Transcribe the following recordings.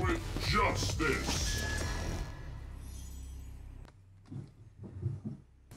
with justice.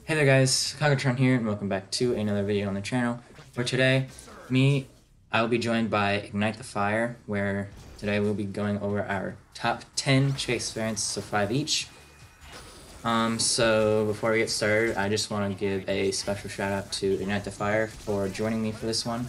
Hey there guys, Conquertron here and welcome back to another video on the channel. For today, me, I will be joined by Ignight the Fire, where today we'll be going over our top 10 chase variants, so 5 each. Um, so before we get started, I just want to give a special shout out to Ignight the Fire for joining me for this one,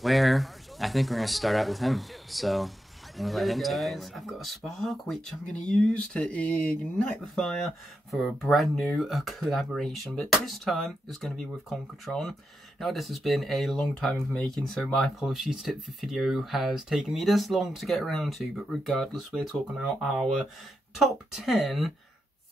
where I think we're going to start out with him, so I'm going to let Hey guys. I've got a spark which I'm going to use to ignite the fire for a brand new uh, collaboration, but this time it's going to be with Conquertron. Now this has been a long time in the making, so my apologies if the video has taken me this long to get around to, but regardless, we're talking about our top 10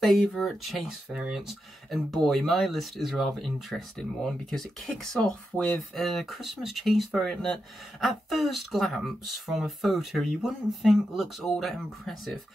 favourite chase variants. And boy, my list is a rather interesting one because it kicks off with a Christmas chase variant that, at first glance, from a photo, you wouldn't think looks all that impressive.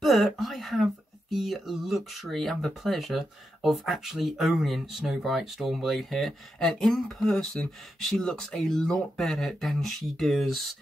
But I have the luxury and the pleasure of actually owning Snowbright Stormblade here, and in person, she looks a lot better than she does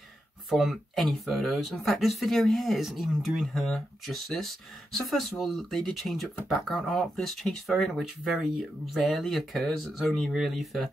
from any photos. In fact, this video here isn't even doing her justice. So first of all, they did change up the background art for this chase variant, which very rarely occurs. It's only really for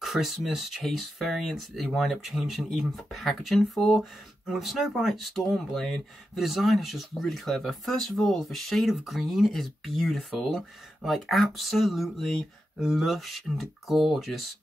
Christmas chase variants they wind up changing even for packaging for. And with Snowbright Stormblade, the design is just really clever. First of all, the shade of green is beautiful, like absolutely lush and gorgeous.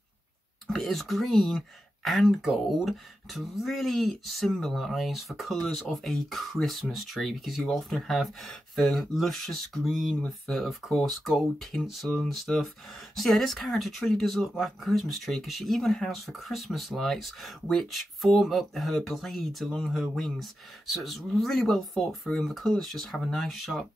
But it's green and gold to really symbolize the colors of a Christmas tree because you often have the luscious green with the, of course, gold tinsel and stuff. So yeah, this character truly does look like a Christmas tree because she even has the Christmas lights which form up her blades along her wings. So it's really well thought through and the colors just have a nice sharp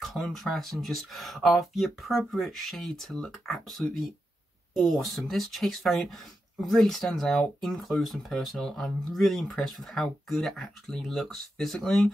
contrast and just are the appropriate shade to look absolutely awesome. This chase variant really stands out in close and personal. I'm really impressed with how good it actually looks physically,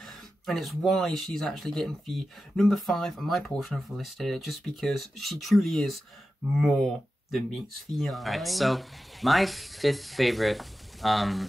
and it's why she's actually getting the number five on my portion of the list here, just because she truly is more than meets the eye. Alright, so my fifth favorite um,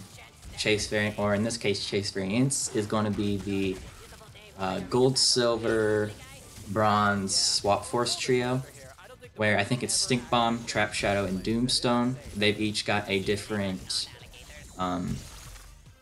chase variant, or in this case chase variants, is going to be the uh, gold, silver, bronze swap force trio, where I think it's Stink Bomb, Trap Shadow, and Doomstone. They've each got a different um,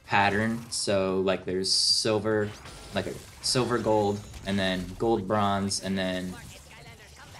pattern. So like there's silver, like a silver gold, and then gold bronze, and then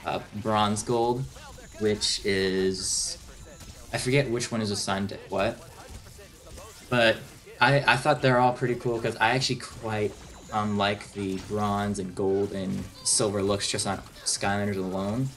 uh, bronze gold, which is I forget which one is assigned to what, but I I thought they're all pretty cool because I actually quite um like the bronze and gold and silver looks just on Skylanders alone,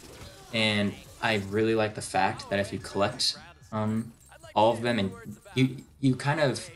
and I really like the fact that if you collect um all of them and you you kind of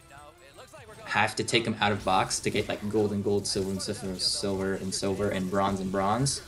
have to take them out of box to get like gold and gold, silver and silver, silver and silver, and bronze and bronze.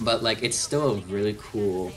But like it's still a really cool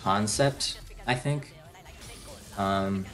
concept, I think. Um,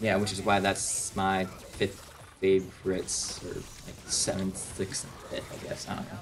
yeah, which is why that's my fifth favorites, or like seventh, sixth, fifth, I guess. I don't know.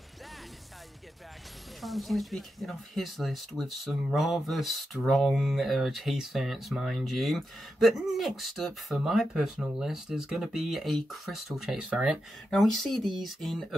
Seems to be kicking off his list with some rather strong uh, chase variants, mind you. But next up for my personal list is going to be a crystal chase variant. Now we see these in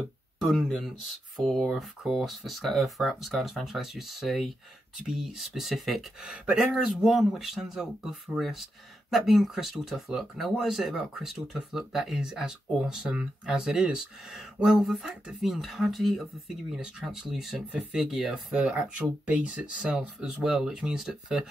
abundance for, of course, for uh, throughout the Skylanders franchise, you say, to be specific. But there is one which stands out above the rest, that being Crystal Tuff Luck. Now, what is it about Crystal Tuff Luck that is as awesome as it is? Well, the fact that the entirety of the figurine is translucent for figure, for actual base itself as well, which means that the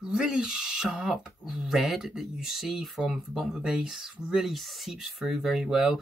really sharp red that you see from the bottom of the base really seeps through very well.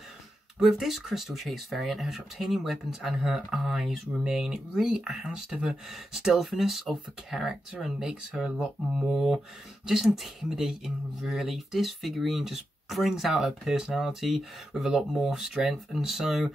With this Crystal Chase variant, her obtaining weapons and her eyes remain. It really adds to the stealthiness of the character and makes her a lot more just intimidating, really. This figurine just brings out her personality with a lot more strength, and so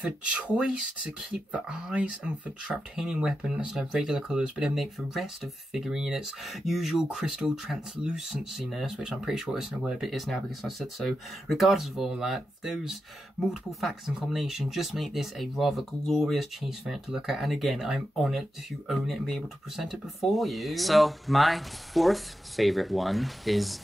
the choice to keep the eyes and the Traptanian weapon as their regular colours, but then make the rest of the figurine its usual crystal translucenciness, which I'm pretty sure isn't a word, but it is now because I said so. Regardless of all that, those multiple factors in combination just make this a rather glorious chase variant to look at. And again, I'm honoured to own it and be able to present it before you. So my fourth favorite one is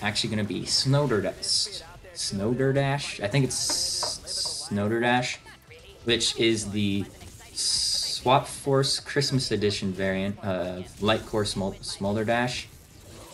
actually going to be Snowderdash. Snowderdash. I think it's Snowderdash, which is the Swap Force Christmas Edition variant of Light Core Smolderdash,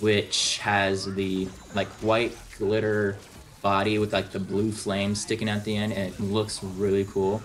which has the like white glitter body with like the blue flame sticking out the end, and it looks really cool.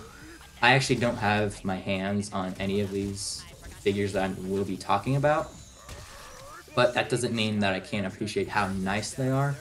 I actually don't have my hands on any of these figures that I will be talking about, but that doesn't mean that I can't appreciate how nice they are.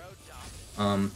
Um,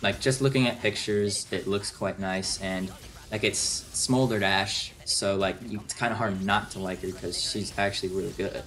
like just looking at pictures, it looks quite nice, and like it's Smolderdash, so like it's kind of hard not to like her because she's actually really good.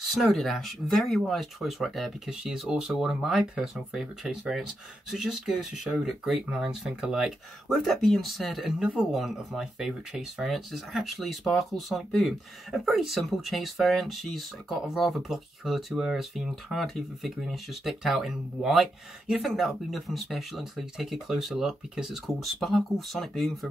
Snowderdash, very wise choice right there because she is also one of my personal favourite chase variants, so just goes to show that great minds think alike. With that being said, another one of my favourite chase variants is actually Sparkle Sonic Boom. A pretty simple chase variant, she's got a rather blocky colour to her as the entirety of the figurine is just decked out in white. You'd think that would be nothing special until you take a closer look because it's called Sparkle Sonic Boom for a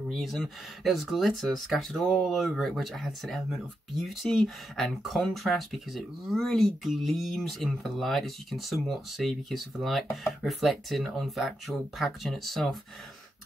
reason. There's glitter scattered all over it which adds an element of beauty and contrast because it really gleams in the light, as you can somewhat see because of the light reflecting on the actual packaging itself.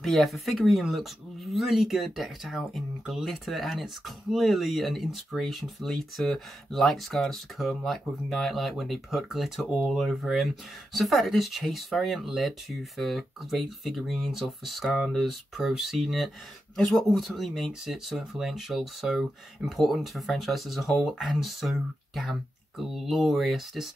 But yeah, the figurine looks really good, decked out in glitter, and it's clearly an inspiration for later light Scarlets to come, like with Nightlight when they put glitter all over him. So the fact that this chase variant led to the great figurines of the Skylanders proceeding it is what ultimately makes it so influential, so important to the franchise as a whole, and so damn glorious. This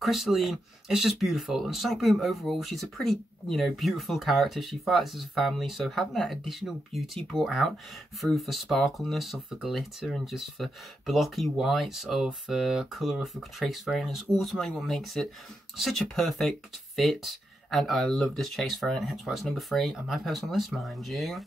Crystalline it's just beautiful. And Sonic Boom overall, she's a pretty, you know, beautiful character. She fights as a family, so having that additional beauty brought out through the sparkleness of the glitter and just the blocky whites of the colour of the chase variant is ultimately what makes it such a perfect fit. And I love this chase variant, hence why it's number three on my personal list, mind you.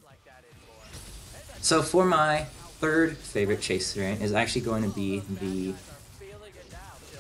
So for my third favorite chase variant is actually going to be the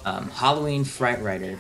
um, Halloween Fright Rider.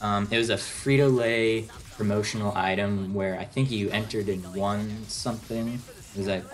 Um, it was a Frito Lay promotional item where I think you entered and won something. It was like,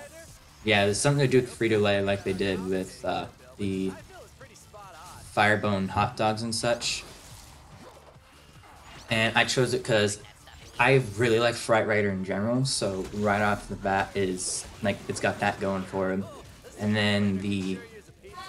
yeah, it was something to do with Frito Lay, like they did with uh, the Firebone hot dogs and such. And I chose it because I really like Fright Rider in general, so right off the bat is like it's got that going for him. And then the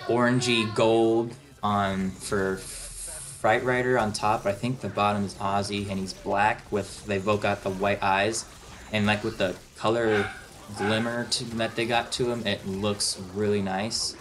orangey gold on for Fright Rider on top. I think the bottom is Ozzy, and he's black with they've both got the white eyes, and like with the color glimmer to, that they got to him, it looks really nice.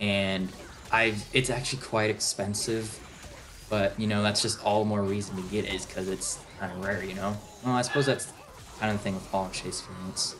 And I've it's actually quite expensive, but you know that's just all more reason to get it is because it's kind of rare, you know. Well, I suppose that's kind of the thing with all chase variants.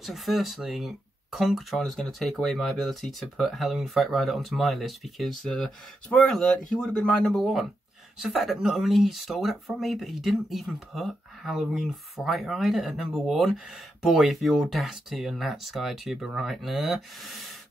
So, firstly, Conquertron is going to take away my ability to put Halloween Fright Rider onto my list because, uh, spoiler alert, he would have been my number one. So the fact that not only he stole that from me, but he didn't even put Halloween Fright Rider at number one. Boy, if the audacity on that Skytuber right now.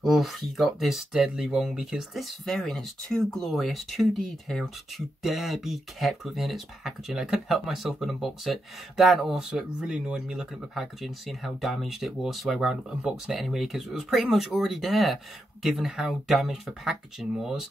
Oh, he got this deadly wrong because this variant is too glorious, too detailed to dare be kept within its packaging. I couldn't help myself but unbox it. That also, it really annoyed me looking at the packaging, seeing how damaged it was, so I wound up unboxing it anyway because it was pretty much already there, given how damaged the packaging was.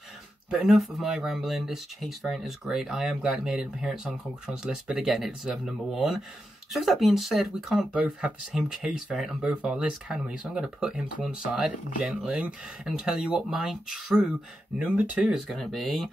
But enough of my rambling, this chase variant is great. I am glad it made an appearance on Conquertron's list, but again, it deserves number one. So with that being said, we can't both have the same chase variant on both our lists, can we? So I'm going to put him to one side gently and tell you what my true number two is going to be.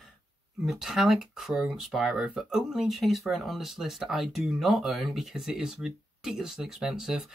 Metallic Chrome Spyro, the only chase variant on this list that I do not own because it is ridiculously expensive.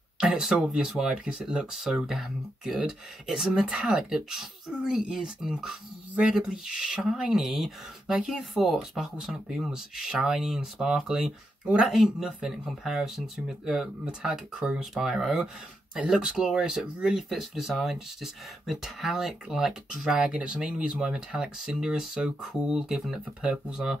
And it's so obvious why, because it looks so damn good. It's a metallic that truly is incredibly shiny. Like you thought Sparkle Sonic Boom was shiny and sparkly. Well, that ain't nothing in comparison to uh, Metallic Chrome Spyro. It looks glorious, it really fits the design, just this metallic like dragon. It's the main reason why Metallic Cynder is so cool, given that the purples are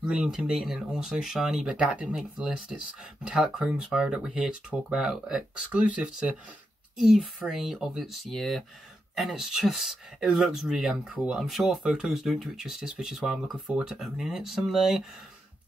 really intimidating and also shiny, but that didn't make the list. It's Metallic Chrome Spyro that we're here to talk about, exclusive to E3 of its year. And it's just, it looks really damn cool. I'm sure photos don't do it justice, which is why I'm looking forward to owning it someday.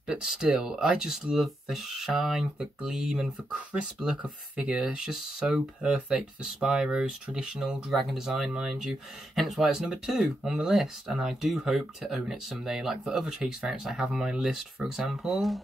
But still, I just love the shine, the gleam, and the crisp look of figure. It's just so perfect for Spyro's traditional dragon design, mind you. Hence why it's number two on the list, and I do hope to own it someday, like the other Chase variants I have on my list, for example.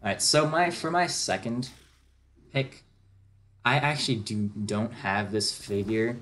Alright, so my for my second pick, I actually do don't have this figure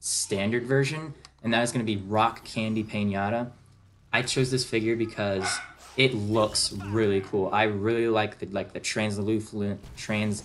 standard version, and that is going to be Rock Candy Pinata. I chose this figure because it looks really cool. I really like the like the translucent trans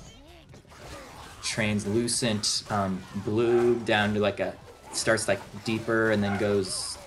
translucent um, blue down to like a starts like deeper and then goes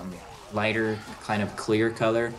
um, lighter kind of clear color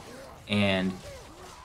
and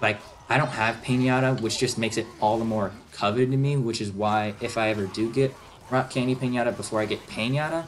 like I don't have pinata which just makes it all the more coveted to me which is why if I ever do get rock candy pinata before I get pinata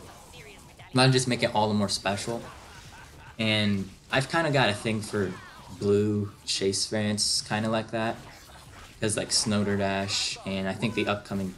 that'll just make it all the more special and I've kind of got a thing for blue chase variants kind of like that because like Snowderdash and I think the upcoming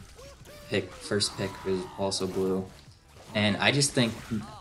pick first pick is also blue and I just think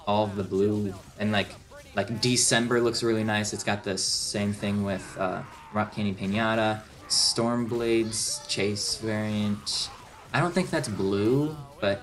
all the blue and like like December looks really nice. It's got the same thing with uh, Rock Candy Pinata, Stormblades Chase variant. I don't think that's blue, but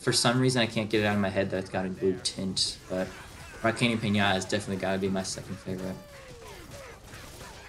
for some reason I can't get it out of my head that it's got a blue tint. But Candy Pinata has definitely got to be my second favorite.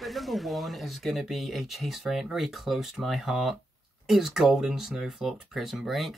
But number one is going to be a chase variant very close to my heart. Is Golden Snowflocked Prism Break.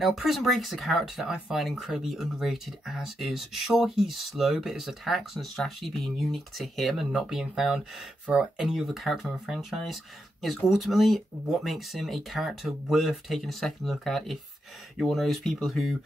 Now, Prism Break is a character that I find incredibly underrated as is. Sure, he's slow, but his attacks and strategy being unique to him and not being found for any other character in the franchise is ultimately what makes him a character worth taking a second look at if you're one of those people who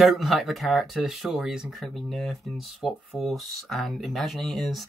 don't like the character. Sure, he is incredibly nerfed in Swap Force and Imaginators,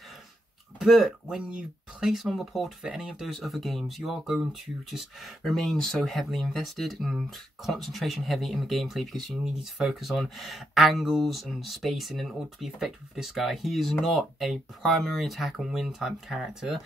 but when you place him on the portal for any of those other games, you are going to just remain so heavily invested and concentration heavy in the gameplay because you need to focus on angles and spacing in order to be effective with this guy. He is not a primary attack and win type character.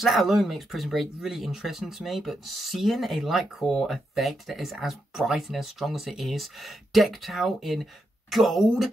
So that alone makes Prism Break really interesting to me, but seeing a light core effect that is as bright and as strong as it is, decked out in gold,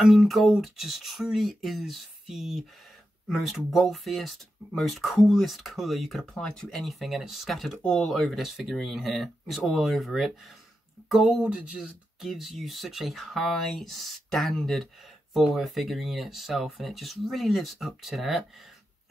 I mean, gold just truly is the most wealthiest, most coolest colour you could apply to anything, and it's scattered all over this figurine here. It's all over it. Gold just gives you such a high standard for a figurine itself, and it just really lives up to that.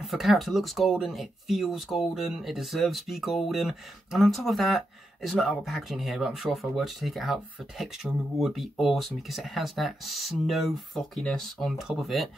If a character looks golden, it feels golden, it deserves to be golden, and on top of that, it's not our packaging here, but I'm sure if I were to take it out for texture, it would be awesome because it has that snow flockiness on top of it.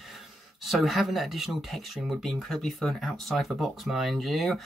So having that additional texturing would be incredibly fun outside the box, mind you.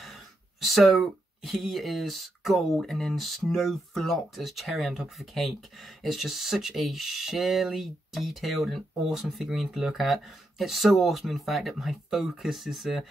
So he is gold and then snow flocked as cherry on top of a cake. It's just such a sheerly detailed and awesome figurine to look at. It's so awesome, in fact, that my focus is, uh,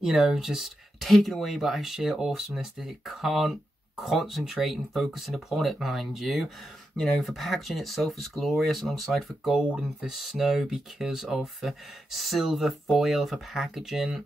you know, just taken away by sheer awesomeness that it can't concentrate and focusing upon it, mind you. You know, the packaging itself is glorious alongside the gold and the snow because of the silver foil for packaging.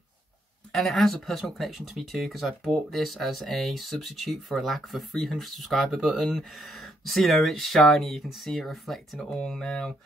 And it has a personal connection to me too because I bought this as a substitute for a lack of a 300 subscriber button. So, you know, it's shiny, you can see it reflecting it all now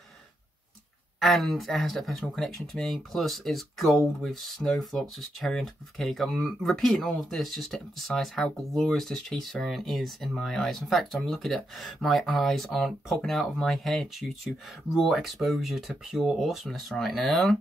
and it has that personal connection to me. Plus, it's gold with snowflakes as cherry on top of cake. I'm repeating all of this just to emphasize how glorious this chase variant is in my eyes. In fact, I'm looking at my eyes aren't popping out of my head due to raw exposure to pure awesomeness right now.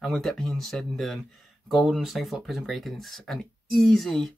And with that being said and done, Golden Snowflock Prism Break is an easy,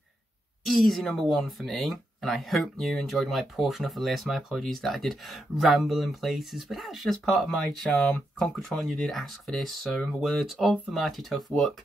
easy number one for me and I hope you enjoyed my portion of the list. My apologies that I did ramble in places, but that's just part of my charm. Conquertron, you did ask for this, so in the words of the mighty tough work,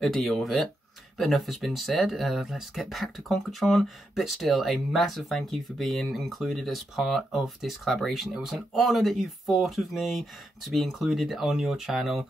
a deal with it. But enough has been said, uh, let's get back to Conquertron. But still, a massive thank you for being included as part of this collaboration. It was an honour that you thought of me to be included on your channel.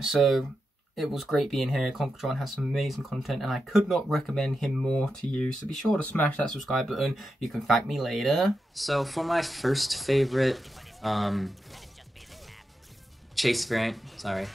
So it was great being here. Conquertron has some amazing content and I could not recommend him more to you. So be sure to smash that subscribe button. You can thank me later. So for my first favorite um, chase variant, sorry,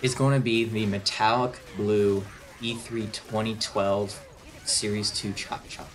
is going to be the metallic blue E3 2012 Series 2 Chop Chop.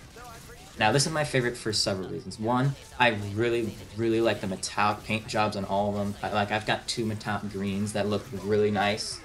Now this is my favorite for several reasons. One, I really, really like the metallic paint jobs on all of them. I, like I've got two metallic greens that look really nice.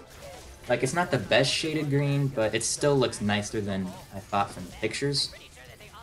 Like, it's not the best shaded green, but it still looks nicer than I thought from the pictures.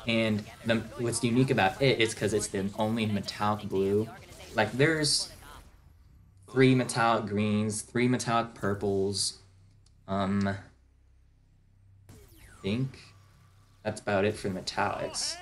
And the, what's unique about it is because it's the only metallic blue. Like, there's three metallic greens, three metallic purples, um, think that's about it for the metallics.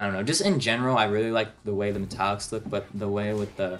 I don't know, just in general, I really like the way the metallics look, but the way with the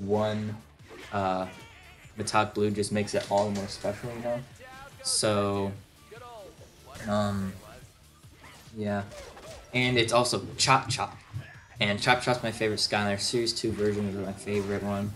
one uh, metallic blue just makes it all the more special, you know? So, um, yeah. And it's also Chop Chop. And Chop Chop's my favorite Skylander. Series 2 version is my favorite one.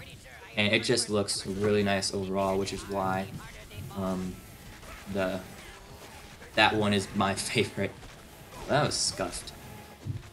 And it just looks really nice overall, which is why um, the that one is my favorite. That was scuffed.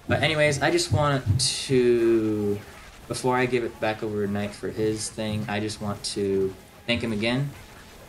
But anyways, I just want to, before I give it back over to Knight for his thing, I just want to thank him again.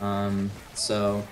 Um, so,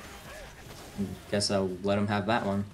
guess I'll let him have that one.